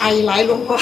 ไอไหลลงพ่อ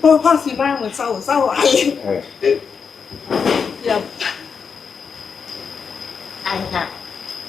พ่อพ่อสิบ้างเหมือนเศร้าเศร้าไอเออเดี๋ยวไอ้ค่ะ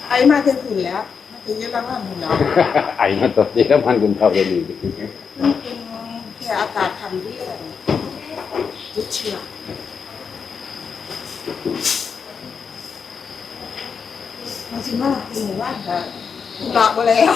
ไอมาเป็นผื่นแล้วมาเป็นเยอะแล้วว่ามันเนาะไอมาตัวนี้แล้วมันคุณเท่าเดิมอีกมันเป็นแค่อากาศทำเรื่องยึดเชื้อ มันสิมาเป็นหมู่บ้านค่ะกลับมาแล้ว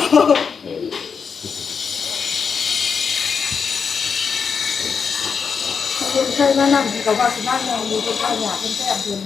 คนไข้มานั่งที่กับว่าสิบ้านเรามีคนไข้อยากเป็นแค่อำเภอ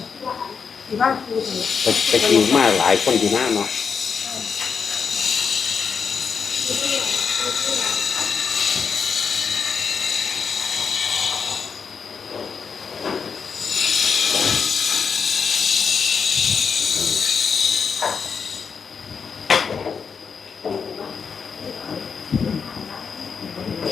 ที่บ้านครูเถอะไปไปกินมาหลายคนอยู่หน้าเนาะ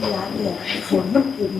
เวลาเนี่ยฝนมันกลุ่ม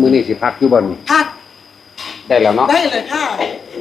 มื้อนี้สิพักอยู่บ่นี่พักได้แล้วเนาะได้เลยค่ะ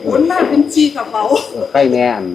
ฝนมาเป็นจีกระเป๋าเออใกล้แน่อัน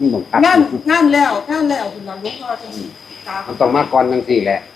นี่ต้องพักงานงานแล้วงานแล้วคุณหลวงพ่อจะมีตามันต้องมาก่อนจังซี่แหละค่ะ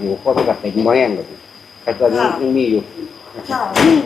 อยู่คนก็เต็มบ่แห้งเลยแต่ก็ยังยังมีอยู่ค่ะนี่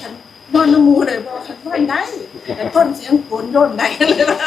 ฉันนอนน้ำมูเลยบอกฉันนอนได้แต่ต้นเสียงฝนโยนได้เลยนะ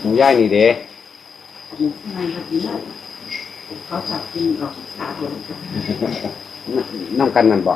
หมูย่ายนี่เด้ เขาจับกินออกขาผมน้ำกันนั่นบ่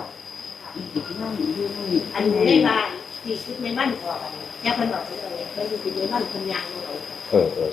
อันนี้ในบ้านที่คิดในบ้านก่อนแค่เพิ่นบอกไปเลยเพิ่นอยู่ในบ้านคนยางเลยเออเออ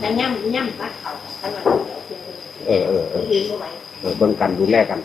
แต่ย่ำย่ำบ้านเขาขนาดเดียวเพียงเออเออเออยืนเอาไว้เออเบิ่งกันดูแลกัน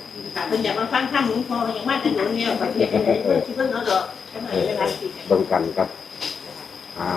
เพิ่นอยากมาฟังข้ามหลวงพ่ออย่างมากจะอยู่เนี่ยประเทศไหนเพิ่นคิดว่าเนาะดอกขนาดเวลาสิเบิ่งกันครับอ่า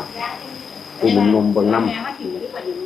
ผู้หนุ่มๆเบิ่งน้ำแม่ว่าถึงหรือเปล่าอยู่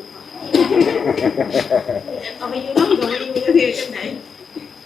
เอาไปอยู่น้ำดอกไปอยู่ประเทศจังไหน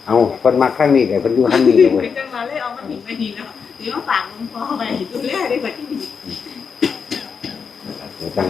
เอาเพิ่นมาครั้งนี้ก็เพิ่นอยู่ทางนี้เลยเว้ยจังมาเลยเอามาถึงไปนี่เนาะหรือว่าฝากหลวงพ่อไปดูแลได้แบบที่เดี๋ยวจัง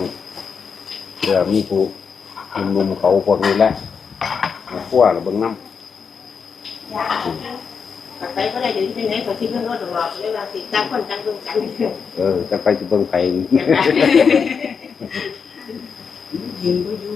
เดี๋ยวมีผู้หนุ่มๆเขาพวกนี้แหละมาคั่วแล้วเบิ่งน้ำ ไปก็ได้อยู่ที่ไหนก็ที่เพิ่นรถดอกเวลาติดตามคนต่างดูกันเออจะไปสิเบิ่งไปยืนก็อยู่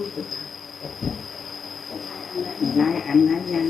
นายอันนั้นยัง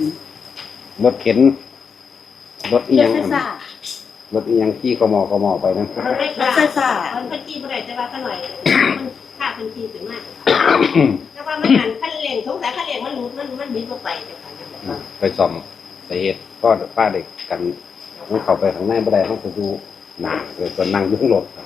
รถเข็นรถอีหเรื่ยัองงไฟฟ้ารถอีหยังขี่กมอกมอไปนั่นรถไฟฟ้าไฟฟ้ามันเป็นที่บ่ได้แต่ว่าก็หน่อยมันค่าเป็นที่ถึงมากแต่ว่ามันหันคันเร่งสงสัยคันเร่งมันรู้มันมันมีบ่ไปแต่ค่ะไปซ่อมไปเฮ็ดก็ป้าเด็กกันมันเข้าไปข้างในบ่ได้เขาไปดูหน้าเลยก็นั่งอยู่ข้างรถครับ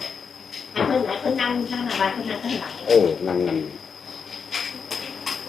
เพิ่นไหนเพิ่นนั่งข้างหน้าบ้านเพิ่นนั่งข้างหลังเออนั่งกัน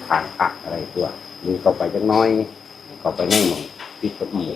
ขางผักอะไรตัวหรือเข้าไปจักหน้อย เข้าไปในหมองติดเก้าอี้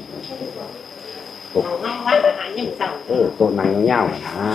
น้องว่าอาหารยังเศร้าเออโต๊ะนั่งยาวๆน่ะอ่า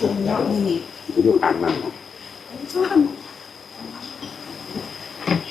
ตรงนี้นี่อยู่ข้างนั้นช่วง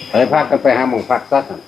ไปพักกันไปหาหมองพักซะสั่น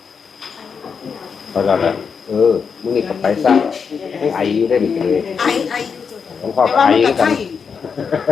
พอแล้วแหละเออมื้อนี้ก็ไปซะให้ไออยู่ได้นี่ก็เลยไอไออยู่จนหลวงพ่อแต่ก็ว่าไอมันก็กัน ไข้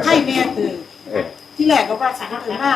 ไข้แม่ตื่นเออ ที่แรกก็ว่าสังเกตว่า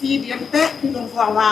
สี่เดือนเป๊ะที่หลวงพ่อว่า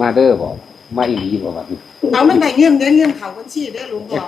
มาเด้อบอกมาอีหลีบอกว่าเอามันได้เงินเด้เงินเขาบัญชีเด้หลวงพ่อ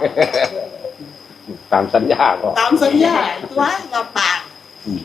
ตามสัญญาบอก ตามสัญญาตัวเราปากอืม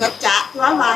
กับจะตัวว่า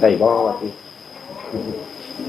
ได้บ่ว่าติ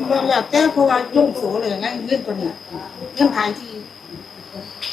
เราอยากแก้เพราะว่ายุ่งโสเลยไงเรื่องตัวนี้เรื่องขายที่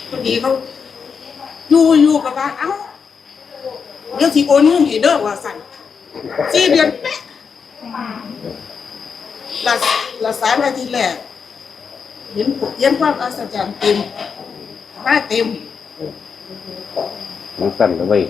พอดีเขาอยู่อยู่กับว่าเอ้าเดี๋ยวที่โอนเงินให้เด้อว่าสั่นสี่เดือนเป๊ะละละสามอาทิตย์แรกเห็นเห็นความอัศจรรย์เต็มมาเต็ม มันสั่นเลยเว้ย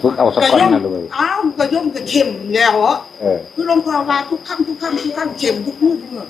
ฝึกเอาสักก็ก่อนย่อมนะเลยอ้าวก็ย่อมก็เข้มแล้วเหรอเออคือหลวงพ่อว่าทุกคำทุกคำทุกคำเข้มทุกมือทุกมือ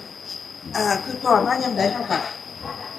อ่า คือพ่อว่ายังไงเท่ากับ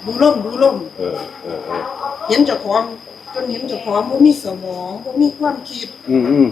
ดูล่มดูล่มเออเออเออเห็นเจ้าของจนเห็นเจ้าของบ่มีสมองบ่มีความคิด อืมอืม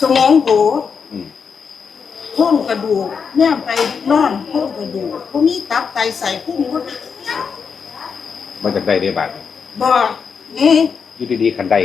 สมองโผอืมโค้งกระดูกแน่ไปนอนโค้งกระดูกพวกนี้ตับไตใส่พุ่งก็มันจะได้ได้บาทบ่ นี่อยู่ดีๆคันใด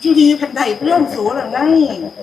อยู่ดีพันใดเรื่องโสหรือไง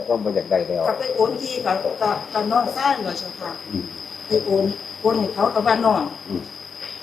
ก็มันจะได้แล้วก็ไปโอนที่กับกับกับน้องซ่าอยู่เจ้าค่ะอืมไปโอนโอนให้เขากับว่าน้องอืม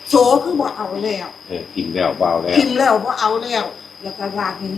โสคือบ่เอาแล้วเออกินแล้วเบาแล้วกินแล้วบ่เอาแล้ว แล้วก็ว่านี่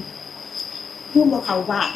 ยุ่งบ่เข้าบ้าน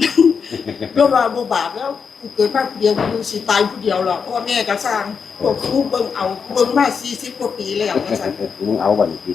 เรื่องว่าบ่บาปแล้วกูเกิดมาผู้เดียวกูสิตายผู้เดียวหรอกพ่อแม่ก็สร้างพวกครูเบิ่งเอาเบิ่งมา40กว่าปีแล้วว่าซั่นมึงเอาบัดนี้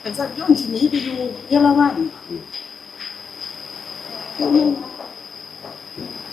เป็นซั่นย้อนสิหนีไปอยู่เยอรมัน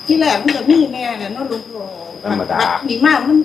ที่แรกมันก็มีแน่แหละเนาะหลวงพ่อธรรมดาบันี่มากมัน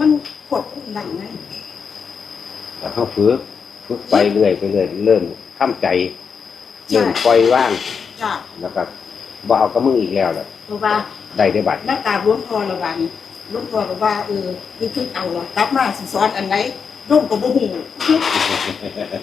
มันควบคุมได้ไงแต่เขาฝึกฝึกไปเรื่อยไปเรื่อยเริ่มทำใจเริ่มปล่อยว่างจ้ะแล้วก็บ่เอากับมึงอีกแล้วแหละเพราะว่าได้ได้บัตรหน้าตาหลวงพ่อระวังหลวงพ่อบอกว่าเออนี่คือเอาหรอกลับมาสิสอนอันไหน ร่มกับบ่หู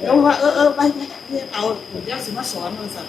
แล้วว่าเออเออไปเรียเอาเดี๋ยวสิมาสอนมันสัก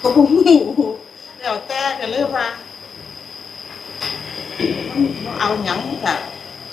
ก็บ่หูแล้วแต่ก็เลยว่ามันเอาหยังกะ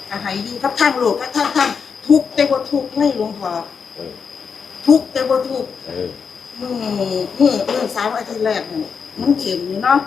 ก็ให้อยู่กับทางโลกกับทางทางทุกแต่บ่ทุกไม่หลวงพ่อทุกแต่บ่ทุกเออมือมือมือสามอาทิตย์แรกนี่มันเข็มอยู่เนาะ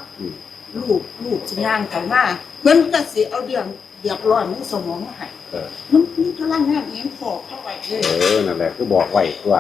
ลูกลูกสิย่างเขามาเหมือนก็สิเอาเดือน เดียบร้อยในสมองมาให้เออ มันมีพลังงานเองพอเข้าไปเลยเออ นั่นแหละคือบอกไว้ตัว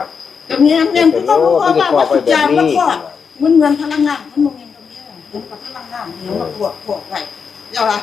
แต่เมียนเมียนก็ต้องรู้ว่าว่าว่าทุกอย่างมันพอนี้มันเหมือนพลังงานมันโมเมนต์ตรงนี้เหมือนกับพลังงานเหมือนว่าพวกพวกไว้เดี๋ยวละ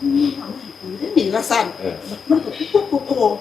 อืมทำให้กูได้หนีละสั้นเออมันก็ปุ๊บปุ๊บปุ๊บปุ๊บ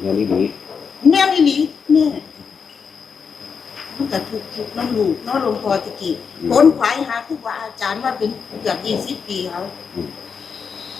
เงินนี้ดีแม่ไม่หลีแม่มันก็ถูกถูกน้ำลูกเน้องหลวงพ่อตะกี้ผลขวายหาครูบาอาจารย์มาเป็นเกือบยี่สิบปีเขา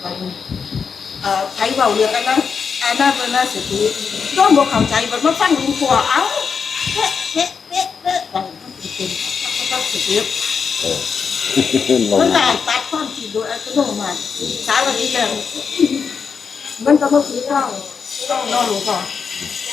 วันใช้เบาเรืองอันนั้นอันนั้นเป็นาสียทีต้องบอกเขาใจมันมาฟังหลวงพ่อเอ้าเป๊ะเป๊ะเป๊ะเป๊ะไปมันเป็นเป็นเขาต้องสียเออลงมันได้ตัดความคิดโดยอัตโนมัติสายวันนี้แล้วมันก็มาคือเล่าเล่าเล่าหลวงพ่อ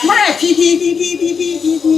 มาทีทีทีทีทีทีทีที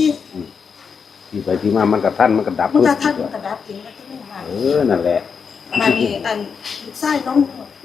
ที่ไปที่มามันกับท่านมันกับดับมันก็ปึ๊บทันกระดับเองอัตโนมัติเออนั่นแหละมานี่อันไส้น้อง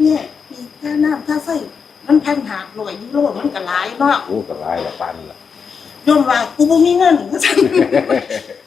เนี่ย มีค่าน้ำค่าไฟมันพันหาหน่วยยูโรมันก็หลายเนาะโอ้กับลายละปานละโยมว่ากูบ่มีเงินก็จัง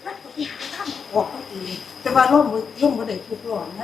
มันก็ไปหาทางออกเขาเอแต่ว่าร่มบ่ร่มบ่ได้ทุกร้อนไง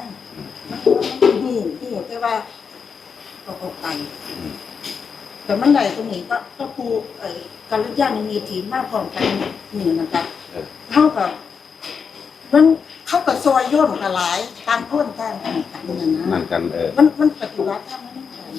มันหูหูแต่ว่าก็ออกไป แต่มันได้ตรงนี้ก็ก็ครูเอ่อการเลือกย่างมีทีมมากพร้อมกันหนึ่งนะครับเท่ากับมัน เข้ากับซอยย่นกับหลายตามพ้นตามกันกันนั่นนั่นะนกันเออมันมันปฏิวัติทำมันนั่นกัน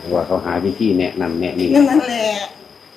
แต่ว่าเขาหาวิธีแนะนำแนะนี่นั่นนั่นแหละ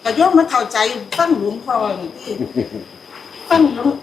ก็ย่อมมาเข้าใจฟังหลวงพ่อนี่ที่ฟังหลวง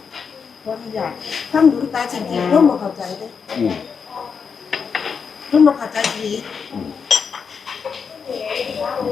พ่อไม่อยากฟังหลวงตาจริงๆย่อมมาเข้าใจเด้อืมย่อมมาเข้าใจดีอืม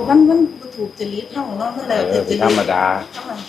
มันมันบ่ถูกจริตเท่าเนาะมันแล้วเอแต่อจเป็นริตธรรมดาธรรมดา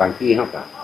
บางที่เขาก็อ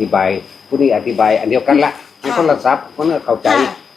ธิบายผู้นี้อธิบาย อันเดียวกันละในโทรศัพท์คนนึงเข้าใจ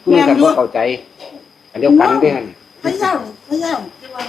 ผู้นึงกันก็เข้าใจ อันเดียวกันเด้ฮะนี่พยายามพยายามที่ว่า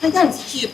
พยายามสิคิด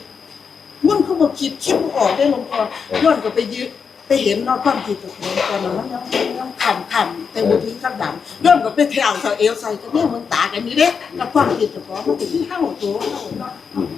มันเขาบอกคิดคิดบ่ออกได้หลวงพ่อย้อนก็ไปยืดไปเห็นเนาะความคิดตัวเองตอนนั้นมันยังยังขำขำแต่บ่ถึงกับดำย้อนก็ไปแถวเสาเอวใส่ก็เนี่ยมันตากันนี่เด้กับความคิดตัวของมันเป็นเท่าตัวเท่าเนาะอืม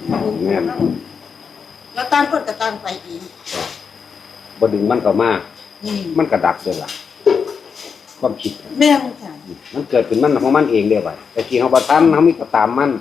แม่นแล้วต่างคนก็ต่างไปเองบ่ดึงมันก็มาอื มมันก็ดับเด้อล่ะ ความคิด แม่นค่ะมันเกิดขึ้นมันของมันเองเด้อบัดแต่ที่เฮาบ่ทันเฮามีก็ตามมัน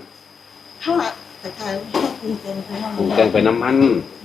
เท่าอะแต่ทายถ้าคุณเป็นไปนั่นปรุงแต่งไปน้ำมัน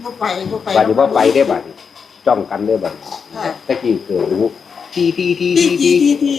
บ่ไปบ่ไปบัดนี้บ่ไปเด้อบัดนี้จ้องกันเด้อบัดนี้ค่ะแต่กี้เกิดรู้ที่ที่ที่ที่ที่ที่ที่ที่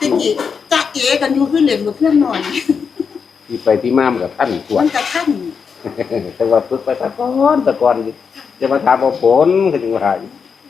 ที่ที่จะเอ๋กันอยู่คือเล่นกับเพื่อนหน่อยที่ไปที่มามันก็ท่านตรวจมันกระทั่งแต่ว่าฝึกไปแตะก่อนแตะก่อนจะมาถามว่าผลก็จึงว่า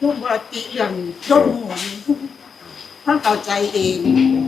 รูปวติเรื่องยกหัวเขาเข้าใจเอง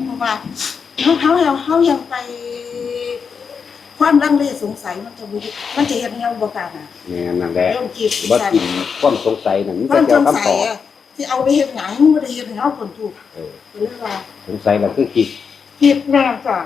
เพราะว่าเขาเขาเราเขายังไป ความลังเลสงสัยมันจะบุมันจะเห็นเงาบกล้าอะแม่นนั่นแหละเริ่มคิดบ่กินความสงสัยนั่นมันควาจะมเกี่สยวงคำสัตยอบอะที่เอาไปเห็นหนังไม่ได้เห็นเงาคนถูกเออก็เรียกว่าสงสัยแล้วคือคิดผิดแน่จ้ะ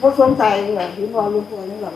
บ่สงสัยเหรอที่ว่าลุงพลนี่หรอ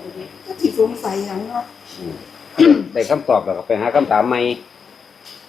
ก็ที่สงสัยอย่างเนาะอืมได้คำตอบแล้วก็ไปหาคำถามใหม่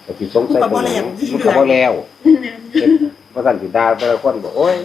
ก็สิสงสัยมันก็บ่แล้วมันก็บ่แล้วบเพราะท่านสิดาแต่ละคนบอกโอ้ย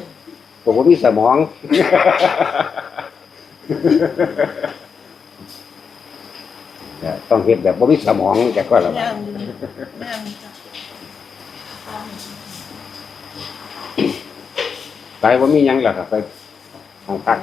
ผมบ่มีสมองเนี่ยต้องเฮ็ดแบบบ่มีสมองจักว่าละแม่บาดนอยู่แม่นจ้ะไปบ่มีหยังล่ะครับไปห้องพัก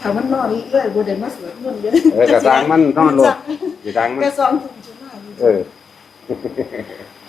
ถ้ามันนอนเรื่อยบ่ได้มาสวดมนต์เยอะเออกระสร้างมันนอนโลดสิสร้างมันแค่สองทุ่มจะมาอยู่เออ ハハハハ。